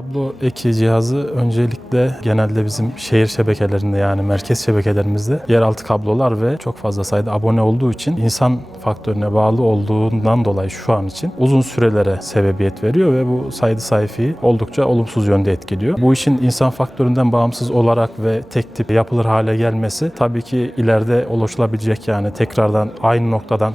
Kablo eki cihazı öncelikle genelde bizim şehir şebekelerinde yani merkez şebekelerimizde yeraltı kablolar ve çok fazla sayıda abone olduğu için insan faktörüne bağlı olduğundan dolayı şu an için uzun sürelere sebebiyet veriyor ve bu sayılı sayfiyi oldukça olumsuz yönde etkiliyor. Bu işin insan faktöründen bağımsız olarak ve tek tip yapılır hale gelmesi tabii ki ileride oluşulabilecek yani tekrardan aynı noktadan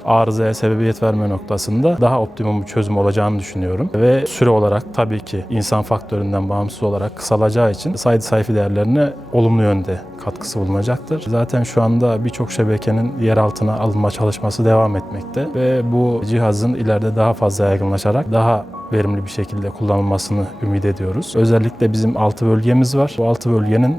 arızaya sebebiyet verme noktasında daha optimum bir çözüm olacağını düşünüyorum. Ve süre olarak tabii ki insan faktöründen bağımsız olarak kısalacağı için sayılı sayfi değerlerine olumlu yönde katkısı bulunacaktır. Zaten şu anda birçok şebekenin yer altına alınma çalışması devam etmekte ve bu cihazın ileride daha fazla yaygınlaşarak daha verimli bir şekilde kullanılmasını ümit ediyoruz. Özellikle bizim 6 bölgemiz var. Bu 6 bölgenin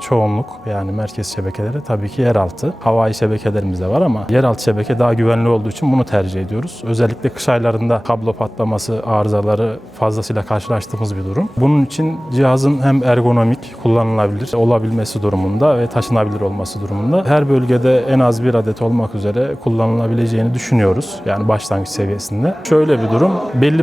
çoğunluk yani merkez şebekeleri tabii ki yeraltı. Havai şebekelerimiz de var ama yeraltı şebeke daha güvenli olduğu için bunu tercih ediyoruz. Özellikle kış aylarında kablo patlaması arızaları fazlasıyla karşılaştığımız bir durum. Bunun için cihazın hem ergonomik kullanılabilir olabilmesi durumunda ve taşınabilir olması durumunda her bölgede en az bir adet olmak üzere kullanılabileceğini düşünüyoruz. Yani başlangıç seviyesinde. Şöyle bir durum. Belli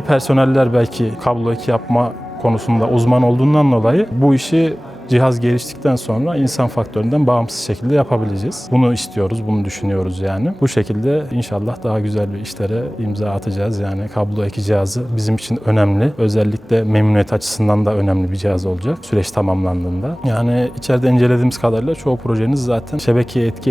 personeller belki kablo eki yapma konusunda uzman olduğundan dolayı bu işi cihaz geliştikten sonra insan faktöründen bağımsız şekilde yapabileceğiz. Bunu istiyoruz, bunu düşünüyoruz yani. Bu şekilde inşallah daha güzel bir işlere imza atacağız. Yani kablo eki cihazı bizim için önemli. Özellikle memnuniyet açısından da önemli bir cihaz olacak süreç tamamlandığında. Yani içeride incelediğimiz kadarıyla çoğu projeniz zaten şebekeye etki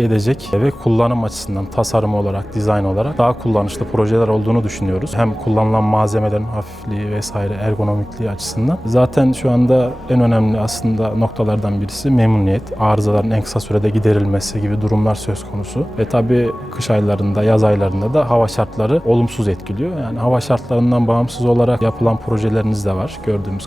edecek ve kullanım açısından tasarım olarak, dizayn olarak daha kullanışlı projeler olduğunu düşünüyoruz. Hem kullanılan malzemelerin hafifliği vesaire ergonomikliği açısından. Zaten şu anda en önemli aslında noktalardan birisi memnuniyet. Arızaların en kısa sürede giderilmesi gibi durumlar söz konusu. Ve tabii kış aylarında, yaz aylarında da hava şartları olumsuz etkiliyor. Yani hava şartlarından bağımsız olarak yapılan projeleriniz de var gördüğümüz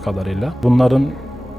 kadarıyla. Bunların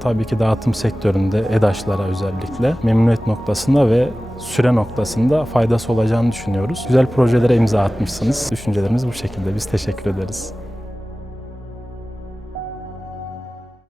tabii ki dağıtım sektöründe EDAŞ'lara özellikle memnuniyet noktasında ve süre noktasında faydası olacağını düşünüyoruz. Güzel projelere imza atmışsınız. Düşüncelerimiz bu şekilde. Biz teşekkür ederiz.